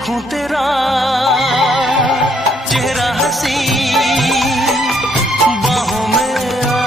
देखूँ तेरा चेहरा हसी बाहों में आ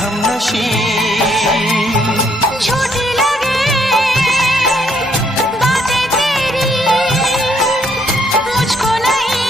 हम नशी। छोटी लगे बातें तेरी मुझको नहीं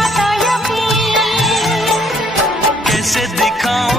आता यकीन। कैसे दिखाऊँ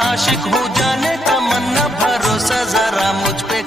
आशिक हो जाने तमन्ना भरोसा जरा मुझ पे।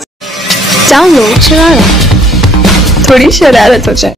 डाउनलोड शरारत थोड़ी शरारत हो जाए।